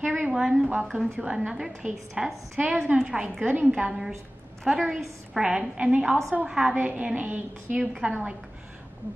Hey everyone, welcome to another taste test. Today I was going to try Good Gather's buttery spread and they also have it in a cube kind of like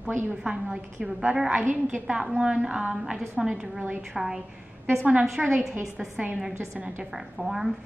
what you would find like a cube of butter. I didn't get that one. Um, I just wanted to really try this one. I'm sure they taste the same. They're just in a different form.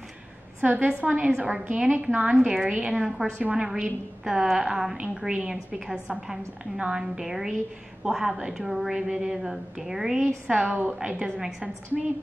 So this one is organic non-dairy and then of course you want to read the um, ingredients because sometimes non-dairy will have a derivative of dairy so it doesn't make sense to me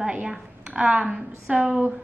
but yeah. Um, so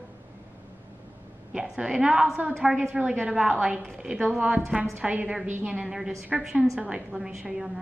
yeah so and also target's really good about like it a lot of times tell you they're vegan in their description so like let me show you on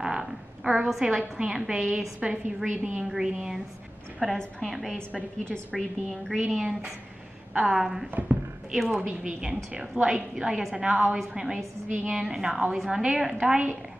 the um, or it will say like plant-based but if you read the ingredients put as plant-based but if you just read the ingredients um, it will be vegan too. Like like I said not always plant-based is vegan and not always non-dairy diet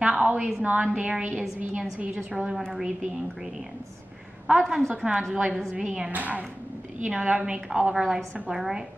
not always non-dairy is vegan so you just really want to read the ingredients a lot of times they'll come out be like, this is vegan. I, you know, that would make all of our lives simpler, right?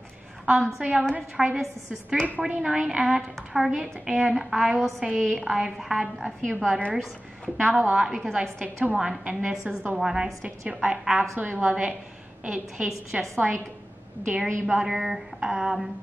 Um, so yeah, I wanted to try this. This is $3.49 at Target, and I will say I've had a few butters, not a lot because I stick to one, and this is the one I stick to. I absolutely love it. It tastes just like dairy butter. Um,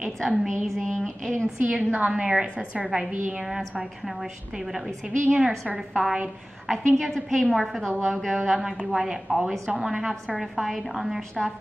it's amazing. And see it on there it says certified vegan, that's why I kind of wish they would at least say vegan or certified. I think you have to pay more for the logo. That might be why they always don't want to have certified on their stuff.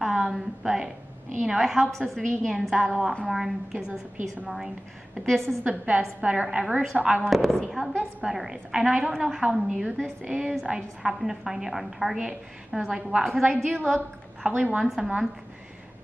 Um, but you know, it helps us vegans out a lot more and gives us a peace of mind. But this is the best butter ever, so I wanted to see how this butter is. And I don't know how new this is. I just happened to find it on Target and was like, wow, because I do look probably once a month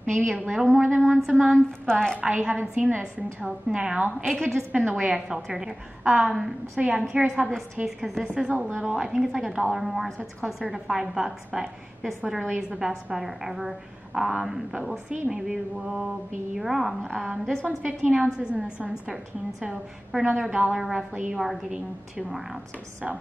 maybe a little more than once a month, but I haven't seen this until now. It could just been the way I filtered it. Um, so yeah, I'm curious how this tastes because this is a little, I think it's like a dollar more, so it's closer to five bucks, but this literally is the best butter ever. Um, but we'll see, maybe we'll be wrong. Um, this one's 15 ounces and this one's 13, so for another dollar roughly, you are getting two more ounces, so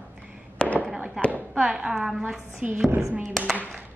look at it like that. But um, let's see, maybe in a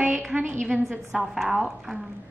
way, it kind of evens itself out. Um,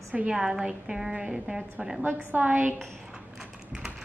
so yeah, like there, that's what it looks like.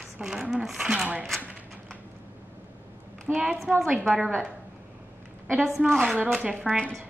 So I'm gonna smell it. Yeah, it smells like butter, but it does smell a little different.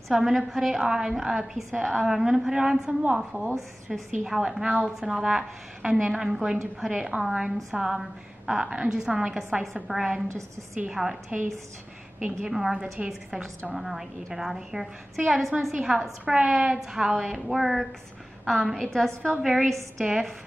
So I'm gonna put it on a piece of, uh, I'm gonna put it on some waffles to see how it melts and all that. And then I'm going to put it on some, uh, just on like a slice of bread just to see how it tastes and get more of the taste because I just don't want to like eat it out of here. So yeah, I just want to see how it spreads, how it works. Um, it does feel very stiff.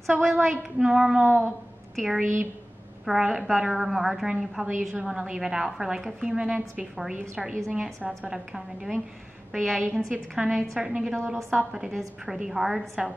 So with like normal dairy butter or margarine, you probably usually want to leave it out for like a few minutes before you start using it. So that's what I've kind of been doing. But yeah, you can see it's kind of starting to get a little soft, but it is pretty hard. So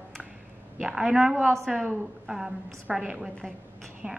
yeah, and I will also um, spread it with the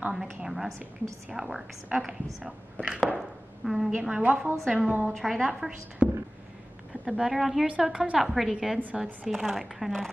on the camera so you can just see how it works. Okay, so get my waffles and we'll try that first. Put the butter on here so it comes out pretty good. So let's see how it kind of,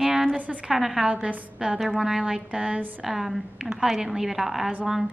and this is kind of how this, the other one I like does. Um, I probably didn't leave it out as long,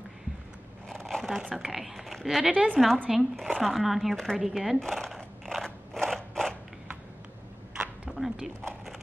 but that's okay. But it is melting. It's melting on here pretty good. Don't wanna do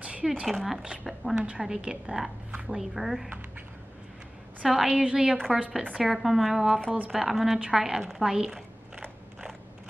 too, too much, but wanna try to get that flavor. So I usually, of course, put syrup on my waffles, but I'm gonna try a bite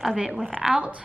of it without,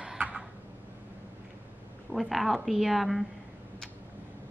without the um,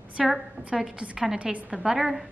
syrup, so I could just kind of taste the butter.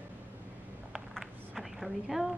So here we go.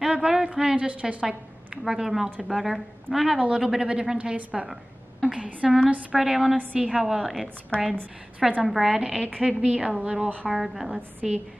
And the butter kind of just tastes like regular melted butter. I have a little bit of a different taste, but okay, so I'm gonna spread it. I wanna see how well it spreads, spreads on bread. It could be a little hard, but let's see.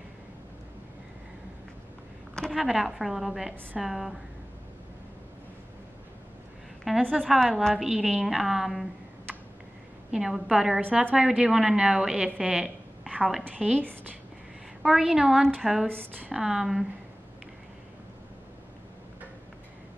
Could have it out for a little bit, so. And this is how I love eating, um, you know, with butter. So that's why I do wanna know if it, how it tastes. Or, you know, on toast. Um,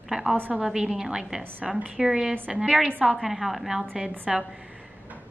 but I also love eating it like this. So I'm curious, and we already saw kind of how it melted, so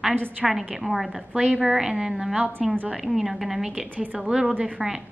I'm just trying to get more of the flavor, and then the melting's, you know, gonna make it taste a little different.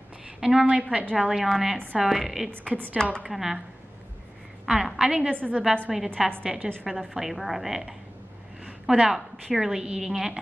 I normally put jelly on it, so it, it could still kind of, I don't know. I think this is the best way to test it, just for the flavor of it, without purely eating it.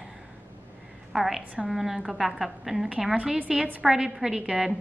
All right, so I'm gonna go back up in the camera so you see it spreaded pretty good.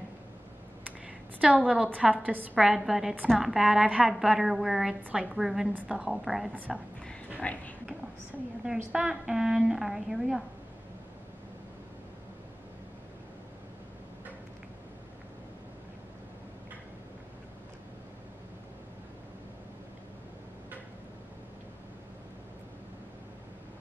Still a little tough to spread, but it's not bad. I've had butter where it's like ruins the whole bread, so. All right, go. So yeah, there's that, and all right, here we go.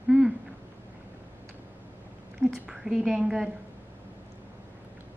Mmm. It's pretty dang good.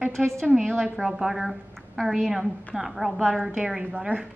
It tastes to me like real butter. Or, you know, not real butter, dairy butter.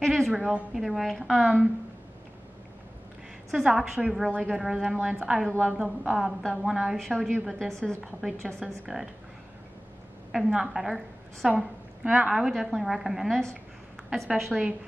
It is real, either way. Um, this is actually really good resemblance. I love the, uh, the one I showed you, but this is probably just as good. If not better. So, yeah, I would definitely recommend this. Especially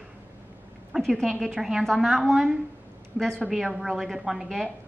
if you can't get your hands on that one. This would be a really good one to get.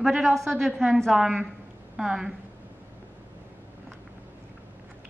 But it also depends on um,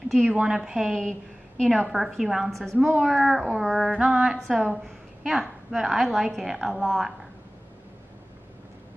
do you want to pay, you know, for a few ounces more or not? So, yeah, but I like it a lot.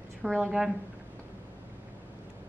It's really good.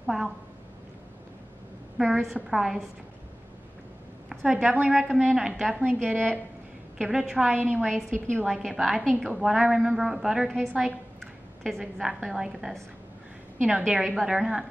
Wow. Very surprised. So I definitely recommend, I definitely get it. Give it a try anyway, see if you like it. But I think what I remember what butter tastes like, tastes exactly like this. You know, dairy butter, not,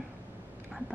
not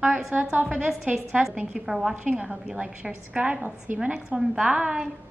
butter. Alright, so that's all for this taste test. Thank you for watching. I hope you like, share, subscribe. I'll see you in my next one. Bye!